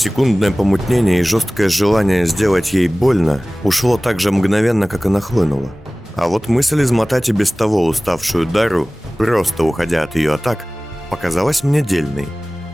Секундное помутнение и жесткое желание сделать ей больно ушло так же мгновенно, как и нахлынуло. А вот мысль измотать и без того уставшую Дару, просто уходя от ее атак, показалась мне дельной.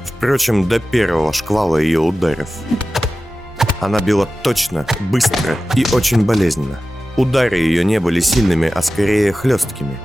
Впрочем, до первого шквала ее ударов. Она била точно, быстро и очень болезненно. Удары ее не были сильными, а скорее хлесткими.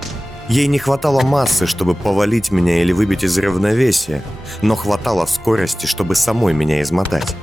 Ей не хватало массы, чтобы повалить меня или выбить из равновесия, но хватало скорости, чтобы самой меня измотать.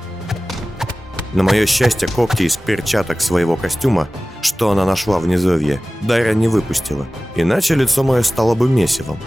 На мое счастье, когти из перчаток своего костюма, что она нашла в низовье, Дайра не выпустила, иначе лицо мое стало бы месивом.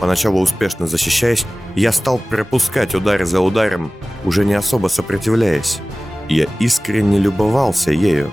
Поначалу успешно защищаясь, я стал пропускать удары за ударом, уже не особо сопротивляясь. Я искренне любовался ею.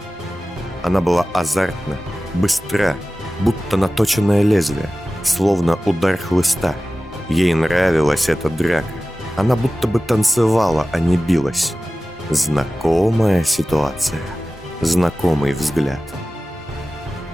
Она была азартна, быстра, будто наточенное лезвие, словно удар хлыста. Ей нравилась эта драка. Она будто бы танцевала, а не билась. Знакомая ситуация. Знакомый взгляд.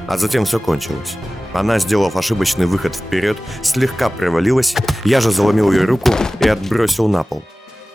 А затем все кончилось. Она, сделав ошибочный выход вперед, слегка провалилась, я же заломил ее руку и отбросил на пол.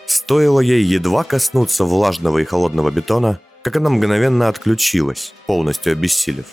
Стоило ей едва коснуться влажного и холодного бетона, как она мгновенно отключилась, полностью обессилев.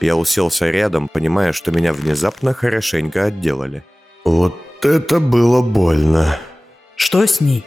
Я уселся рядом, понимая, что меня внезапно хорошенько отделали. «Вот это было больно!» «Что с ней?»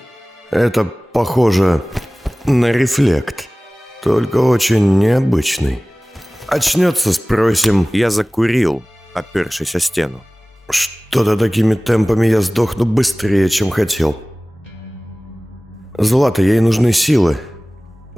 «Это похоже на рефлект, только очень необычный». «Очнется, спросим». Я закурил, опершись о стену. «Что-то такими темпами я сдохну быстрее, чем хотел». «Злата, ей нужны силы.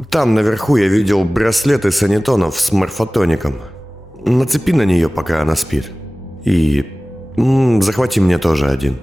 Там наверху я видел браслеты санитонов с морфотоником. Нацепи на нее, пока она спит. И м, захвати мне тоже один».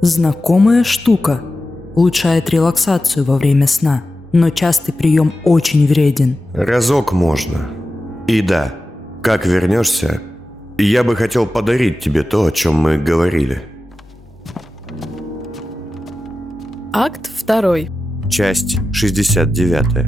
Знакомая штука. Улучшает релаксацию во время сна, но частый прием очень вреден. «Разок можно. И да, как вернешься, я бы хотел подарить тебе то, о чем мы говорили». Акт второй. Часть 69.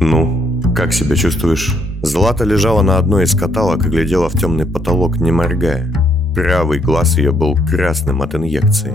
Ну, как себя чувствуешь? Злата лежала на одной из каталок и глядела в темный потолок, не моргая. Правый глаз ее был красным от инъекции.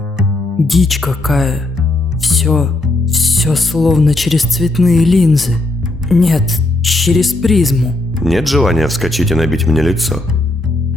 Дичь какая. Все, все словно через цветные линзы. Нет, через призму. Нет желания вскочить и набить мне лицо?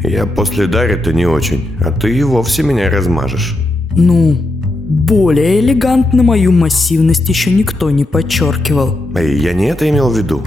Я после Дарри-то не очень, а ты и вовсе меня размажешь. Ну, более элегантно мою массивность еще никто не подчеркивал. Эй, я не это имел в виду.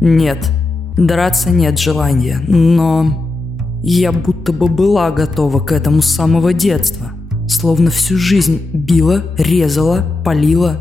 Нет, драться нет желания, но я будто бы была готова к этому с самого детства. Словно всю жизнь била, резала, полила.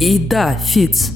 И да, Фиц,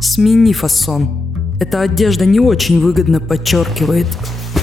смени фасон. Эта одежда не очень выгодно подчеркивает.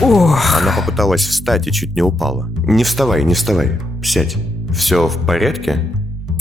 Ох, Она попыталась встать и чуть не упала. Не вставай, не вставай. Сядь. Все в порядке?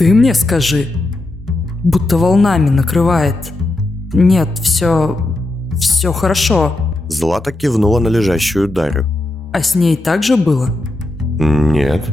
ты мне скажи. Будто волнами накрывает. Нет, все... все хорошо. Злата кивнула на лежащую Дарю. А с ней так же было? Нет.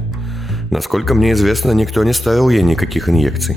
Насколько мне известно, никто не ставил ей никаких инъекций.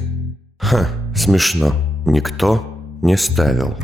Ха, смешно. Никто не ставил.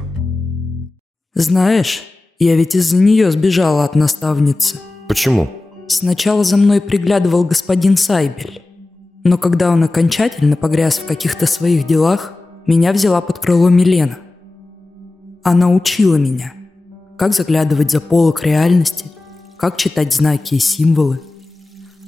Знаешь, я ведь из-за нее сбежала от наставницы. Почему? Сначала за мной приглядывал господин Сайбель. Но когда он окончательно погряз в каких-то своих делах, меня взяла под крыло Милена. Она учила меня, как заглядывать за полок реальности, как читать знаки и символы.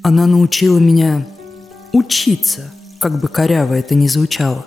Она научила меня учиться, как бы коряво это ни звучало.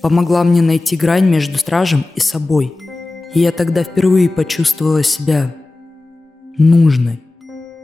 Помогла мне найти грань между стражем и собой. И я тогда впервые почувствовала себя нужной.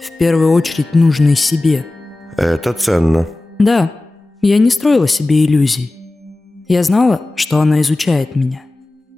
В первую очередь нужной себе. Это ценно. Да, я не строила себе иллюзий. Я знала, что она изучает меня.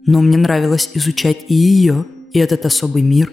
Но мне нравилось изучать и ее, и этот особый мир.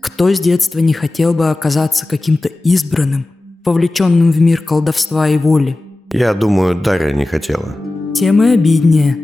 Кто с детства не хотел бы оказаться каким-то избранным, повлеченным в мир колдовства и воли? Я думаю, Дарья не хотела. Тем и обиднее.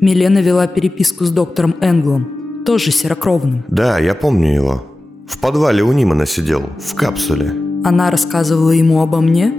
Милена вела переписку с доктором Энглом, тоже серокровным. Да, я помню его. В подвале у Нимана сидел, в капсуле. Она рассказывала ему обо мне,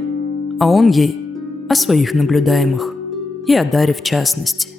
а он ей о своих наблюдаемых и о Даре в частности.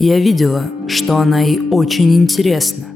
Я видела, что она ей очень интересна,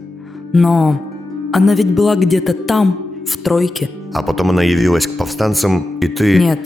но она ведь была где-то там, в тройке. А потом она явилась к повстанцам, и ты... Нет,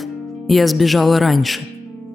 я сбежала раньше.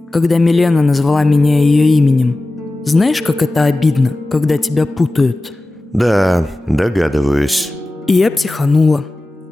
когда Милена назвала меня ее именем. Знаешь, как это обидно, когда тебя путают? Да, догадываюсь. И я психанула.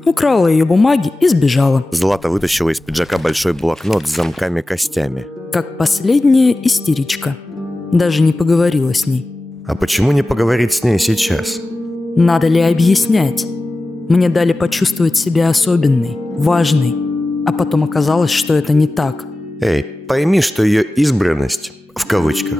Украла ее бумаги и сбежала. Злата вытащила из пиджака большой блокнот с замками-костями. Как последняя истеричка. Даже не поговорила с ней. А почему не поговорить с ней сейчас? Надо ли объяснять? Мне дали почувствовать себя особенной, важной. А потом оказалось, что это не так. Эй, пойми, что ее избранность, в кавычках,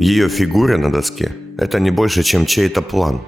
ее фигура на доске – это не больше, чем чей-то план.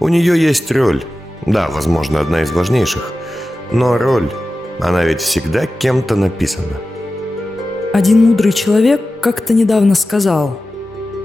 У нее есть роль. Да, возможно, одна из важнейших. Но роль, она ведь всегда кем-то написана. Один мудрый человек как-то недавно сказал,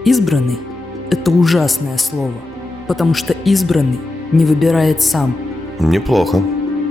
«Избранный – это ужасное слово, потому что избранный не выбирает сам». Неплохо.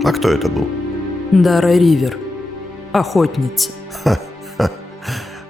А кто это был? Дара Ривер, охотница.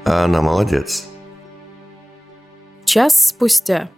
А она молодец. Час спустя.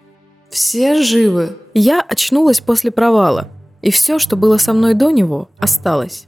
Все живы. Я очнулась после провала. И все, что было со мной до него, осталось.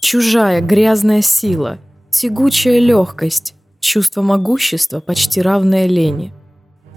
Чужая грязная сила, тягучая легкость, чувство могущества, почти равное лени.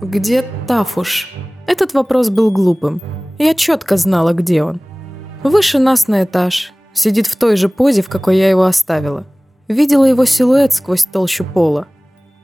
Где Тафуш? Этот вопрос был глупым. Я четко знала, где он. Выше нас на этаж. Сидит в той же позе, в какой я его оставила. Видела его силуэт сквозь толщу пола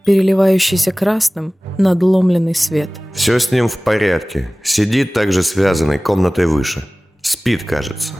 переливающийся красным надломленный свет. Все с ним в порядке. Сидит также связанный комнатой выше. Спит, кажется.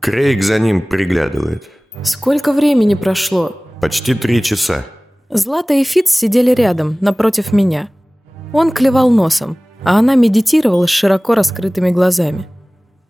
Крейг за ним приглядывает. Сколько времени прошло? Почти три часа. Злата и Фиц сидели рядом, напротив меня. Он клевал носом, а она медитировала с широко раскрытыми глазами.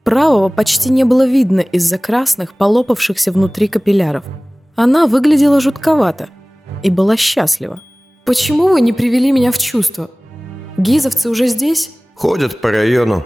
Правого почти не было видно из-за красных, полопавшихся внутри капилляров. Она выглядела жутковато и была счастлива. Почему вы не привели меня в чувство? Гизовцы уже здесь? Ходят по району,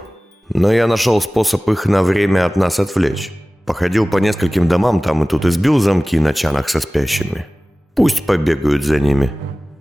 но я нашел способ их на время от нас отвлечь. Походил по нескольким домам там и тут и сбил замки на чанах со спящими. Пусть побегают за ними.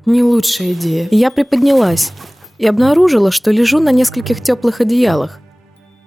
Не лучшая идея. Я приподнялась и обнаружила, что лежу на нескольких теплых одеялах.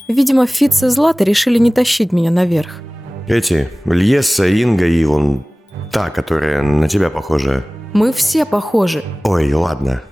Видимо, Фитц и Злата решили не тащить меня наверх. Эти, Льеса, Инга и вон та, которая на тебя похожая. Мы все похожи. Ой, ладно.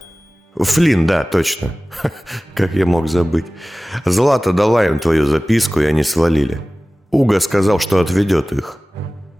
Флин, да, точно. Как я мог забыть. Злата дала им твою записку, и они свалили. Уга сказал, что отведет их.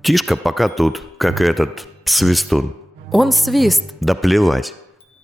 Тишка пока тут, как и этот свистун. Он свист. Да плевать.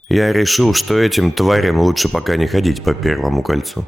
Я решил, что этим тварям лучше пока не ходить по первому кольцу.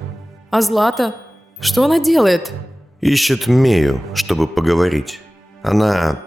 А Злата? Что она делает? Ищет Мею, чтобы поговорить. Она...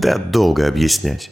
Да, долго объяснять.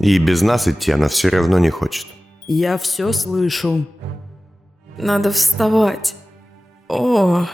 И без нас идти она все равно не хочет. Я все слышу. Надо вставать. О,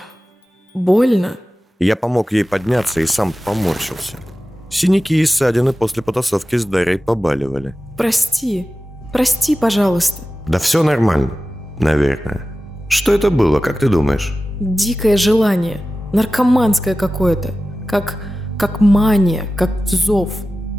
больно. Я помог ей подняться и сам поморщился. Синяки и ссадины после потасовки с Дарьей побаливали. Прости. Прости, пожалуйста. Да все нормально, наверное. Что это было, как ты думаешь? Дикое желание. Наркоманское какое-то. Как, как мания, как зов.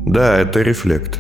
Да, это рефлект.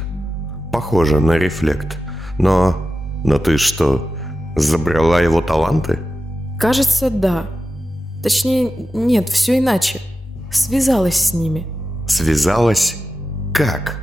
Похоже на рефлект. Но... Но ты что, забрала его таланты? Кажется, да. Точнее, нет, все иначе. Связалась с ними. Связалась? Как?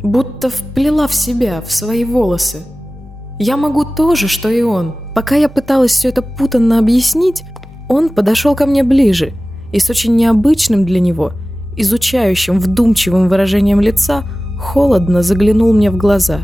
Будто вплела в себя, в свои волосы. Я могу то же, что и он. Пока я пыталась все это путанно объяснить, он подошел ко мне ближе и с очень необычным для него, изучающим, вдумчивым выражением лица холодно заглянул мне в глаза.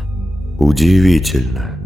Удивительно.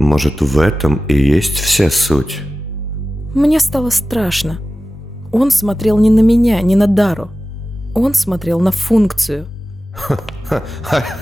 Может, в этом и есть вся суть? Мне стало страшно. Он смотрел не на меня, не на Дару. Он смотрел на функцию.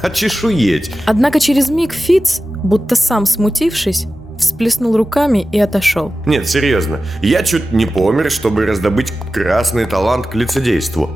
А чешуеть! Однако через миг Фиц, будто сам смутившись, всплеснул руками и отошел. Нет, серьезно. Я чуть не помер, чтобы раздобыть красный талант к лицедейству.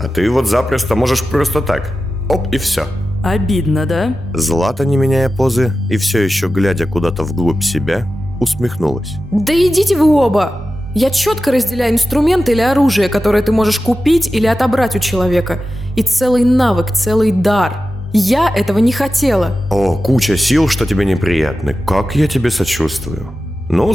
А ты вот запросто можешь просто так. Оп, и все. Обидно, да? Злата, не меняя позы и все еще глядя куда-то вглубь себя, усмехнулась. Да идите вы оба! Я четко разделяю инструмент или оружие, которое ты можешь купить или отобрать у человека. И целый навык, целый дар. Я этого не хотела. О, куча сил, что тебе неприятны. Как я тебе сочувствую. Ну,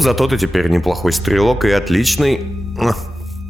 зато ты теперь неплохой стрелок и отличный,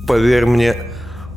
поверь мне,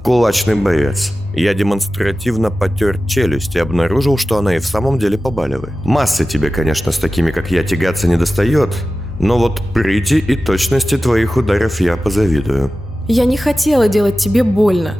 кулачный боец. Я демонстративно потер челюсть и обнаружил, что она и в самом деле побаливает. Массы тебе, конечно, с такими, как я, тягаться не достает, но вот прыти и точности твоих ударов я позавидую. Я не хотела делать тебе больно.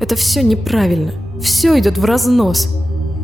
Это все неправильно. Все идет в разнос.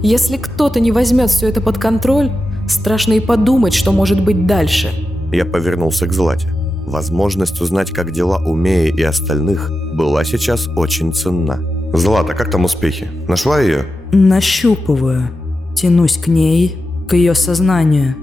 Если кто-то не возьмет все это под контроль, страшно и подумать, что может быть дальше. Я повернулся к Злате. Возможность узнать, как дела у Меи и остальных, была сейчас очень ценна. Злата, как там успехи? Нашла ее? Нащупываю. Тянусь к ней, к ее сознанию.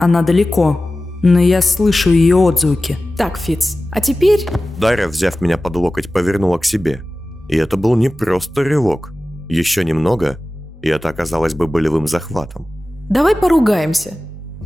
Она далеко, но я слышу ее отзвуки. Так, Фиц, а теперь... Дарья, взяв меня под локоть, повернула к себе. И это был не просто рывок. Еще немного, и это оказалось бы болевым захватом. Давай поругаемся.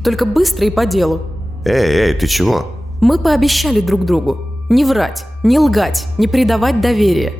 Только быстро и по делу. Эй, эй, ты чего? Мы пообещали друг другу. Не врать, не лгать, не предавать доверие.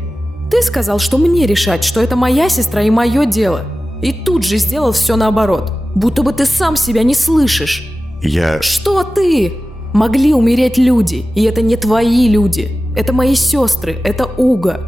Ты сказал, что мне решать, что это моя сестра и мое дело. И тут же сделал все наоборот. Будто бы ты сам себя не слышишь. Я... Что ты? Могли умереть люди, и это не твои люди. Это мои сестры, это Уга.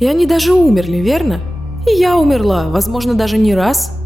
И они даже умерли, верно? И я умерла, возможно, даже не раз.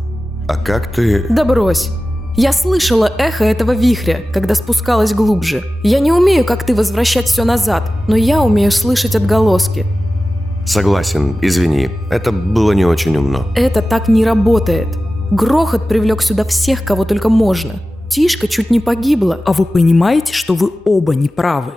А как ты... Да брось. Я слышала эхо этого вихря, когда спускалась глубже. Я не умею, как ты, возвращать все назад, но я умею слышать отголоски. Согласен, извини, это было не очень умно. Это так не работает. Грохот привлек сюда всех, кого только можно. Тишка чуть не погибла. А вы понимаете, что вы оба неправы?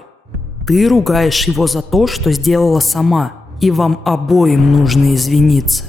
Ты ругаешь его за то, что сделала сама, и вам обоим нужно извиниться.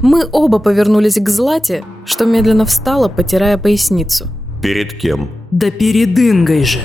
Мы оба повернулись к Злате, что медленно встала, потирая поясницу. Перед кем? Да перед Ингой же.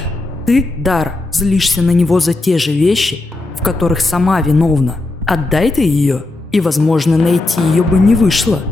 Ты, Дар, злишься на него за те же вещи, в которых сама виновна. Отдай ты ее, и, возможно, найти ее бы не вышло.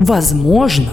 Возможно,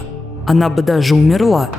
она бы даже умерла.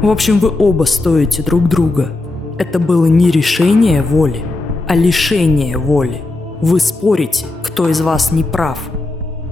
В общем, вы оба стоите друг друга. Это было не решение воли, а лишение воли. Вы спорите, кто из вас не прав.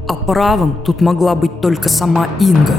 А правым тут могла быть только сама Инга.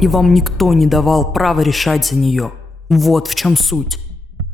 И вам никто не давал права решать за нее. Вот в чем суть.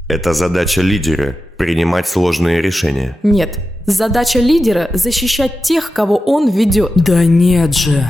Это задача лидера – принимать сложные решения. Нет, задача лидера – защищать тех, кого он ведет. Да нет же.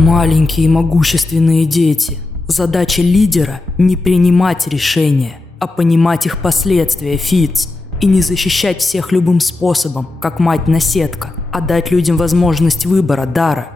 Маленькие могущественные дети. Задача лидера – не принимать решения, а понимать их последствия, Фиц. И не защищать всех любым способом, как мать-наседка, а дать людям возможность выбора, дара.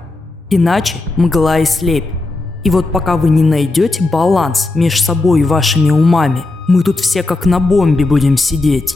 Иначе мгла и слепь. И вот пока вы не найдете баланс между собой и вашими умами, мы тут все как на бомбе будем сидеть.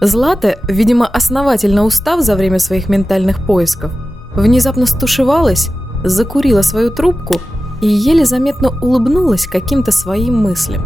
Злата, видимо, основательно устав за время своих ментальных поисков, внезапно стушевалась, закурила свою трубку и еле заметно улыбнулась каким-то своим мыслям.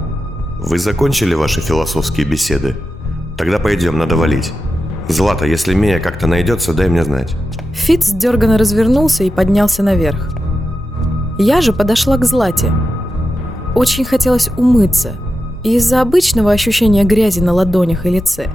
Вы закончили ваши философские беседы? Тогда пойдем, надо валить. Злата, если Мия как-то найдется, дай мне знать. Фиц дерганно развернулся и поднялся наверх. Я же подошла к Злате. Очень хотелось умыться. И из-за обычного ощущения грязи на ладонях и лице.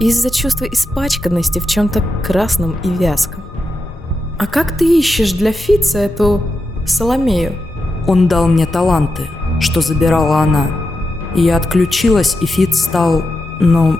И из-за чувства испачканности в чем-то красном и вязком. «А как ты ищешь для Фица эту Соломею?» Он дал мне таланты, что забирала она. И я отключилась, и Фиц стал, ну,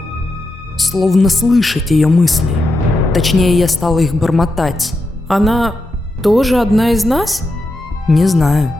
словно слышать ее мысли. Точнее, я стала их бормотать. Она тоже одна из нас? Не знаю.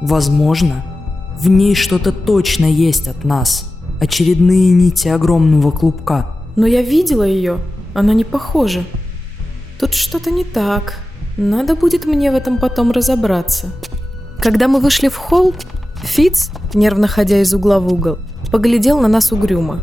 Возможно. В ней что-то точно есть от нас. Очередные нити огромного клубка. Но я видела ее. Она не похожа. Тут что-то не так. Надо будет мне в этом потом разобраться. Когда мы вышли в холл, Фиц, нервно ходя из угла в угол, поглядел на нас угрюмо.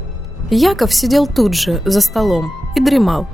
Яков сидел тут же, за столом, и дремал.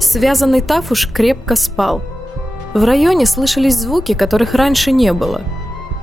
Связанный Тафуш крепко спал. В районе слышались звуки, которых раньше не было.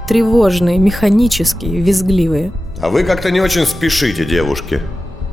Тревожные, механические, визгливые. А вы как-то не очень спешите, девушки.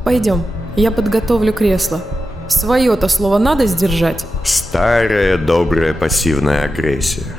Пойдем, я подготовлю кресло. Свое-то слово надо сдержать. Старая добрая пассивная агрессия.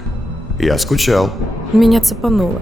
Я скучал. Меня цепануло.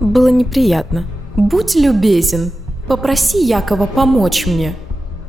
Было неприятно. Будь любезен, попроси Якова помочь мне.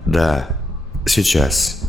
Да, сейчас.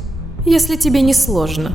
Если тебе не сложно.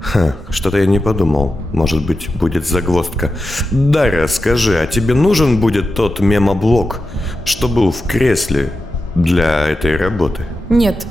Ха, что-то я не подумал. Может быть, будет загвоздка. Дарья, скажи, а тебе нужен будет тот мемоблок, что был в кресле для этой работы? Нет,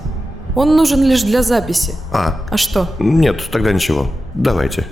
Он нужен лишь для записи. А, А что? нет, тогда ничего. Давайте.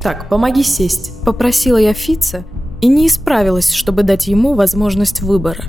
Так, помоги сесть. Попросила я Фица и не исправилась, чтобы дать ему возможность выбора.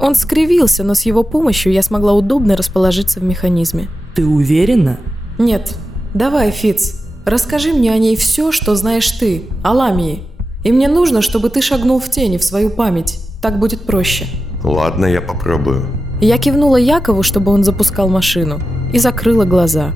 Он скривился, но с его помощью я смогла удобно расположиться в механизме. Ты уверена? Нет, давай, Фиц, расскажи мне о ней все, что знаешь ты, о Ламии. И мне нужно, чтобы ты шагнул в тени, в свою память. Так будет проще. Ладно, я попробую. Я кивнула Якову, чтобы он запускал машину, и закрыла глаза.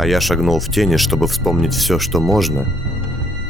А я шагнул в тени, чтобы вспомнить все, что можно,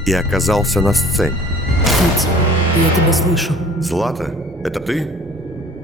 и оказался на сцене. Фиц, я тебя слышу. Злата, это ты?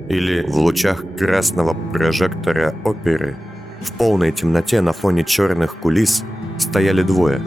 Или в лучах красного прожектора оперы в полной темноте на фоне черных кулис стояли двое.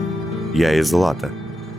Я и Злата.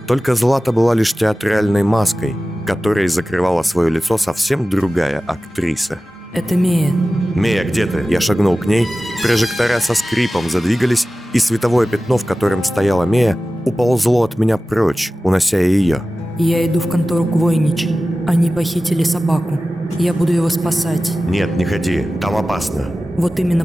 Только Злата была лишь театральной маской, которой закрывала свое лицо совсем другая актриса. Это Мия. «Мея, где ты?» Я шагнул к ней, прожектора со скрипом задвигались, и световое пятно, в котором стояла Мея, уползло от меня прочь, унося ее. Я иду в контору к Войнич. Они похитили собаку. Я буду его спасать. «Нет, не ходи, там опасно». Вот именно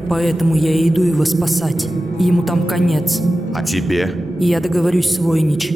поэтому я и иду его спасать. Ему там конец. «А тебе?» Я договорюсь с Войнич.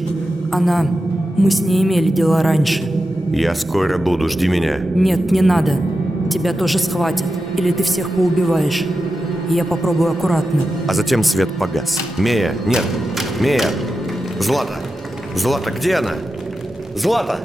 Она... Мы с ней имели дела раньше. «Я скоро буду, жди меня». Нет, не надо. Тебя тоже схватят. Или ты всех поубиваешь. Я попробую аккуратно. А затем свет погас. «Мея, нет! Мея! Злата! Злата, где она? Злата!»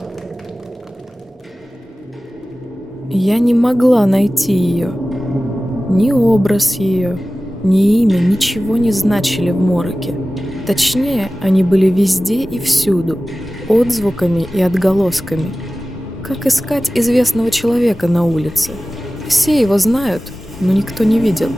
Я не могла найти ее. Ни образ ее, ни имя ничего не значили в мороке. Точнее, они были везде и всюду, отзвуками и отголосками. Как искать известного человека на улице? Все его знают, но никто не видел.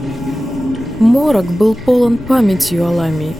Морок был полон памятью о Ламии,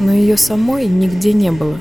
но ее самой нигде не было.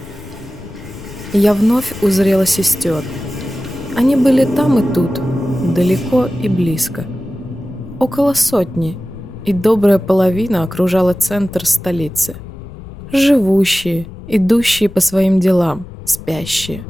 Я вновь узрела сестер. Они были там и тут, далеко и близко. Около сотни, и добрая половина окружала центр столицы. Живущие, идущие по своим делам, спящие.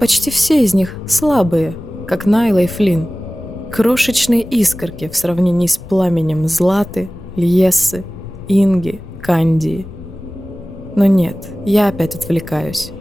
Почти все из них слабые, как Найла и Флинн. Крошечные искорки в сравнении с пламенем Златы, Льессы, Инги, Кандии. Но нет, я опять отвлекаюсь.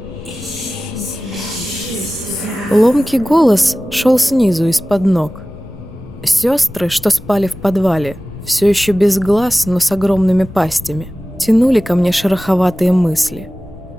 Ломкий голос шел снизу из-под ног. Сестры, что спали в подвале, все еще без глаз, но с огромными пастями, тянули ко мне шероховатые мысли.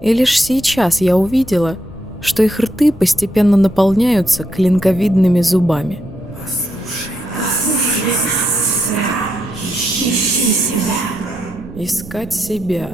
И лишь сейчас я увидела, что их рты постепенно наполняются клинковидными зубами. Искать себя.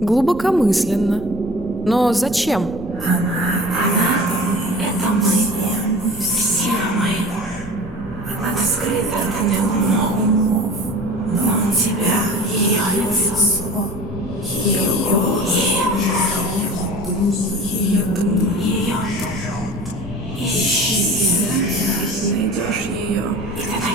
Глубокомысленно. Но зачем?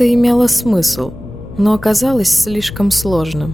Это имело смысл, но оказалось слишком сложным.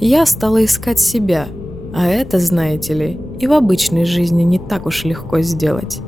Я стала искать себя, а это, знаете ли, и в обычной жизни не так уж легко сделать.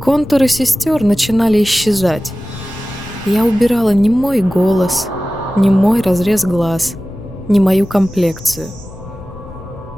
Контуры сестер начинали исчезать. Я убирала не мой голос, не мой разрез глаз, не мою комплекцию.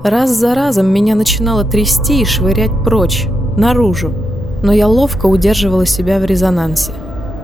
Раз за разом меня начинало трясти и швырять прочь, наружу, но я ловко удерживала себя в резонансе.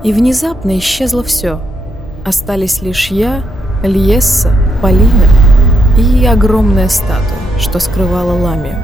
И внезапно исчезло все. Остались лишь я, Льесса, Полина и огромная статуя, что скрывала Ламию.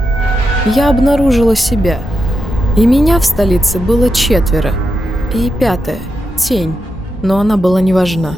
Я обнаружила себя. И меня в столице было четверо. И пятая — тень, но она была не важна.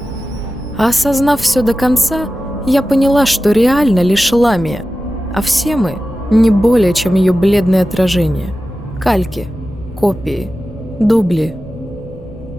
А осознав все до конца, я поняла, что реально лишь Ламия, а все мы не более, чем ее бледное отражение. Кальки, копии, дубли.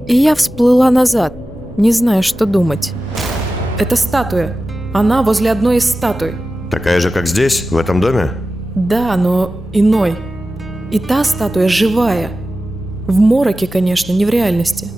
И я всплыла назад, не зная, что думать. Это статуя. Она возле одной из статуй. Такая же, как здесь, в этом доме? Да, но иной. И та статуя живая. В мороке, конечно, не в реальности.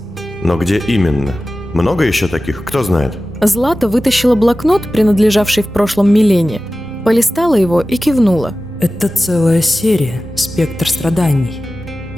Но где именно? Много еще таких? Кто знает? Злата вытащила блокнот, принадлежавший в прошлом Милене, полистала его и кивнула. Это целая серия «Спектр страданий».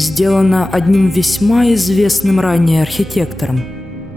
Сделана одним весьма известным ранее архитектором.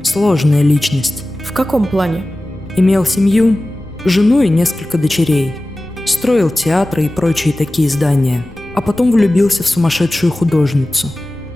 Сложная личность. В каком плане? Имел семью, жену и несколько дочерей. Строил театры и прочие такие здания. А потом влюбился в сумасшедшую художницу.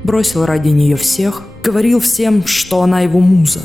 Бросил ради нее всех, говорил всем, что она его муза.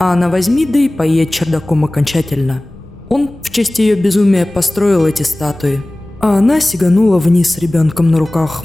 А она возьми да и поедь чердаком окончательно. Он в честь ее безумия построил эти статуи. А она сиганула вниз с ребенком на руках.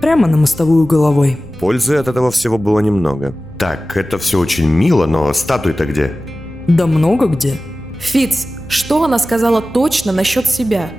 Прямо на мостовую головой. Пользы от этого всего было немного. Так, это все очень мило, но статуи-то где? Да много где. Фиц, что она сказала точно насчет себя?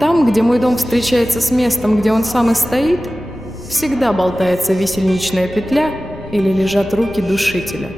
Там, где мой дом встречается с местом, где он сам и стоит, всегда болтается висельничная петля или лежат руки душителя.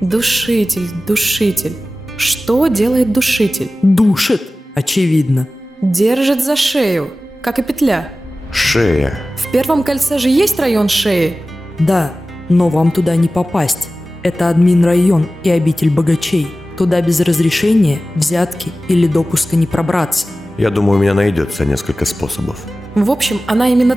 Душитель, душитель. Что делает душитель? Душит, очевидно. Держит за шею, как и петля. Шея. В первом кольце же есть район шеи. Да, но вам туда не попасть. Это админ-район и обитель богачей. Туда без разрешения, взятки или допуска не пробраться. Я думаю, у меня найдется несколько способов. В общем, она именно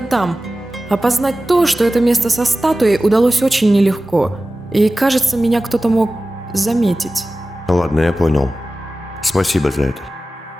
там. Опознать то, что это место со статуей, удалось очень нелегко. И, кажется, меня кто-то мог заметить. Ладно, я понял. Спасибо за это.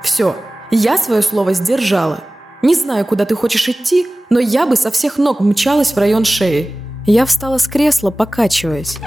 Все, я свое слово сдержала. Не знаю, куда ты хочешь идти, но я бы со всех ног мчалась в район шеи. Я встала с кресла, покачиваясь.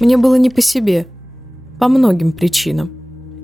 Мне было не по себе. По многим причинам.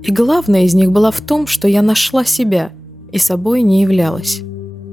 И главная из них была в том, что я нашла себя и собой не являлась.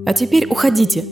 А теперь уходите.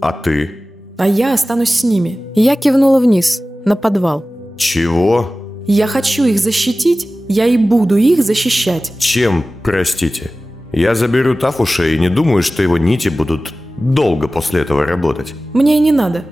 А ты? А я останусь с ними. Я кивнула вниз, на подвал. Чего? Я хочу их защитить, я и буду их защищать. Чем, простите? Я заберу Тафуша и не думаю, что его нити будут долго после этого работать. Мне и не надо.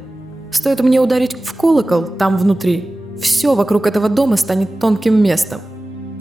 Стоит мне ударить в колокол там внутри, все вокруг этого дома станет тонким местом.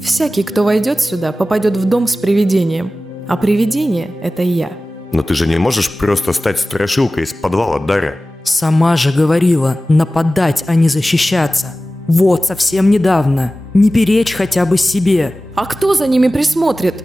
Всякий, кто войдет сюда, попадет в дом с привидением. А привидение – это я. Но ты же не можешь просто стать страшилкой из подвала Даря. Сама же говорила нападать, а не защищаться. Вот, совсем недавно. Не перечь хотя бы себе. А кто за ними присмотрит?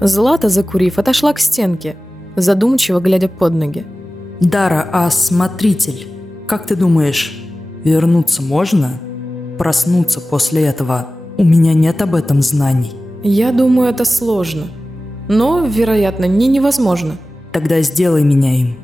Злата, закурив, отошла к стенке, задумчиво глядя под ноги. Дара, а смотритель, как ты думаешь, вернуться можно? Проснуться после этого? У меня нет об этом знаний. Я думаю, это сложно. Но, вероятно, не невозможно. Тогда сделай меня им.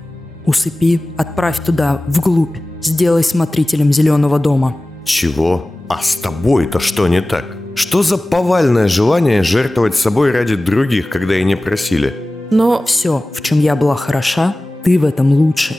Усыпи, отправь туда, вглубь. Сделай смотрителем зеленого дома. Чего? А с тобой-то что не так? Что за повальное желание жертвовать собой ради других, когда и не просили? Но все, в чем я была хороша, ты в этом лучше.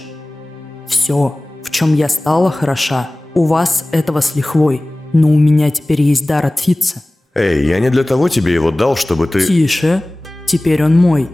Все, в чем я стала хороша, у вас этого с лихвой. Но у меня теперь есть дар от Фитца. Эй, я не для того тебе его дал, чтобы ты... Тише. Теперь он мой.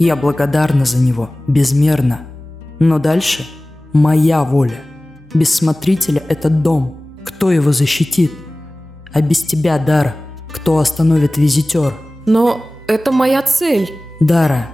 Я благодарна за него, безмерно. Но дальше моя воля. Без смотрителя этот дом. Кто его защитит? А без тебя, Дара, кто остановит визитер? Но это моя цель. Дара,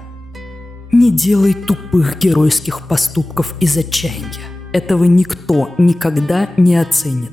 не делай тупых геройских поступков из отчаяния. Этого никто никогда не оценит.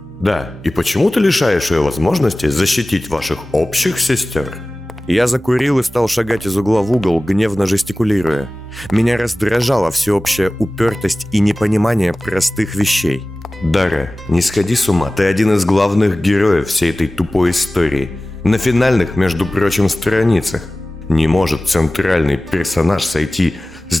Да, и почему ты лишаешь ее возможности защитить ваших общих сестер? Я закурил и стал шагать из угла в угол, гневно жестикулируя. Меня раздражала всеобщая упертость и непонимание простых вещей. Дара, не сходи с ума, ты один из главных героев всей этой тупой истории. На финальных, между прочим, страницах. Не может центральный персонаж сойти с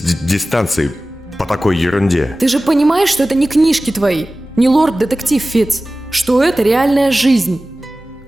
дистанции по такой ерунде. Ты же понимаешь, что это не книжки твои, не лорд-детектив Фитц, что это реальная жизнь.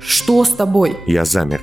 Что с тобой? Я замер.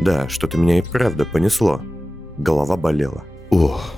Да, что-то меня и правда понесло. Голова болела. Ох,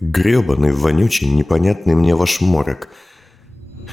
гребаный, вонючий, непонятный мне ваш морок.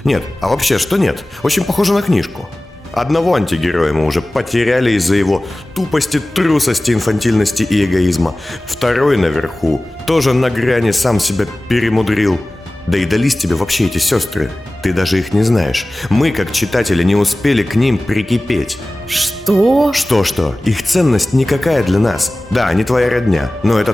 Нет, а вообще, что нет? Очень похоже на книжку. Одного антигероя мы уже потеряли из-за его тупости, трусости, инфантильности и эгоизма. Второй наверху тоже на грани сам себя перемудрил. Да и дались тебе вообще эти сестры. Ты даже их не знаешь. Мы, как читатели, не успели к ним прикипеть. Что? Что-что? Их ценность никакая для нас. Да, они твоя родня, но это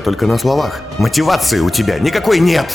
только на словах. Мотивации у тебя никакой нет!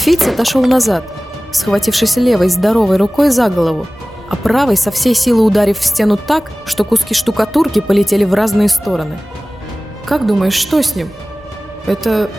Фиц отошел назад, схватившись левой здоровой рукой за голову, а правой со всей силы ударив в стену так, что куски штукатурки полетели в разные стороны. Как думаешь, что с ним? Это...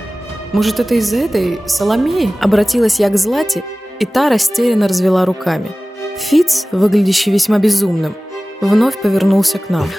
Может, это из-за этой Соломеи? Обратилась я к Злате, и та растерянно развела руками. Фиц, выглядящий весьма безумным, вновь повернулся к нам.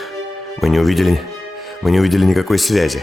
Мы не увидели... Мы не увидели никакой связи.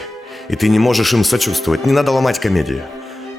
И ты не можешь им сочувствовать. Не надо ломать комедию.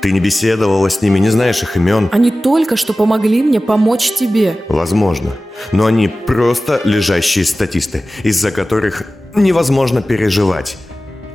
Ты не беседовала с ними, не знаешь их имен. Они только что помогли мне помочь тебе. Возможно. Но они просто лежащие статисты, из-за которых невозможно переживать.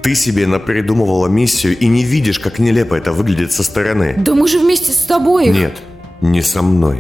Ты себе напридумывала миссию и не видишь, как нелепо это выглядит со стороны. Да мы же вместе с тобой. их- Нет, не со мной.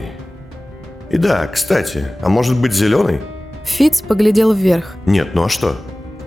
И да, кстати, а может быть зеленый? Фиц поглядел вверх. Нет, ну а что?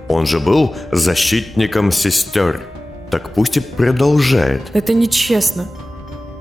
Он же был защитником сестер. Так пусть и продолжает. Это нечестно.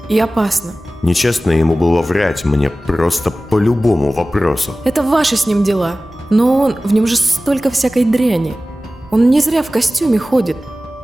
И опасно. Нечестно ему было врать мне просто по любому вопросу. Это ваши с ним дела. Но он, в нем же столько всякой дряни. Он не зря в костюме ходит.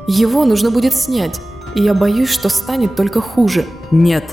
Его нужно будет снять. И я боюсь, что станет только хуже. Нет,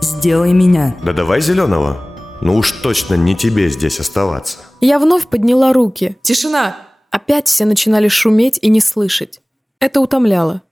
сделай меня. Да давай зеленого. Ну уж точно не тебе здесь оставаться. Я вновь подняла руки. Тишина! Опять все начинали шуметь и не слышать. Это утомляло.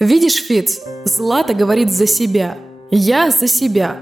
Видишь, Фиц, Злата говорит за себя. Я за себя.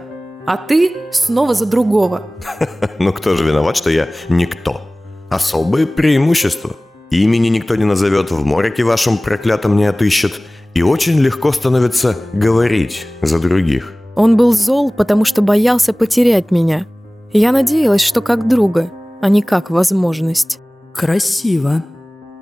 А ты снова за другого. Ну кто же виноват, что я никто? Особые преимущества. Имени никто не назовет, в морике вашем проклятом не отыщет. И очень легко становится говорить за других. Он был зол, потому что боялся потерять меня. Я надеялась, что как друга, а не как возможность. Красиво.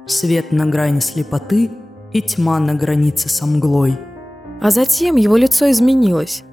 Свет на грани слепоты и тьма на границе со мглой. А затем его лицо изменилось.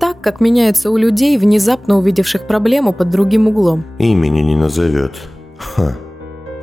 Так, как меняется у людей, внезапно увидевших проблему под другим углом. Имени не назовет. Ха.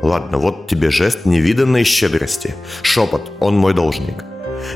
Ладно, вот тебе жест невиданной щедрости. Шепот, он мой должник.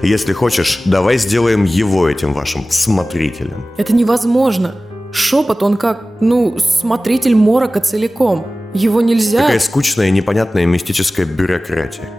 Если хочешь, давай сделаем его этим вашим смотрителем. Это невозможно. Шепот, он как, ну, смотритель морока целиком. Его нельзя... Такая скучная и непонятная мистическая бюрократия.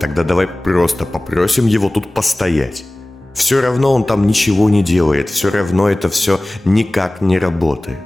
Тогда давай просто попросим его тут постоять. Все равно он там ничего не делает, все равно это все никак не работает.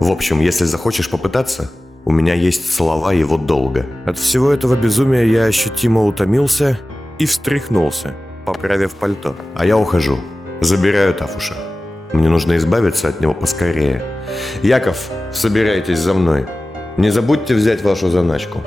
В общем, если захочешь попытаться, у меня есть слова его долга. От всего этого безумия я ощутимо утомился и встряхнулся, поправив пальто. А я ухожу. Забираю Тафуша. Мне нужно избавиться от него поскорее. Яков, собирайтесь за мной. Не забудьте взять вашу заначку.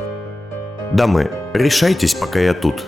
Дамы, решайтесь, пока я тут.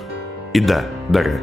И да, Дара,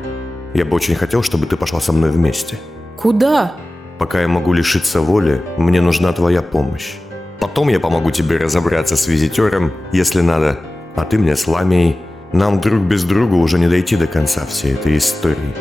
я бы очень хотел, чтобы ты пошла со мной вместе. Куда? Пока я могу лишиться воли, мне нужна твоя помощь. Потом я помогу тебе разобраться с визитером, если надо, а ты мне с Ламией. Нам друг без друга уже не дойти до конца всей этой истории.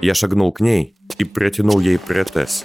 Я шагнул к ней и протянул ей протез.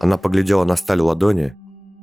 Она поглядела на сталь ладони,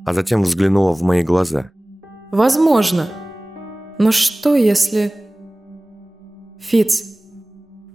а затем взглянула в мои глаза. Возможно. Но что если... Фиц,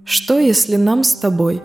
что если нам с тобой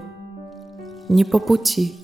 не по пути?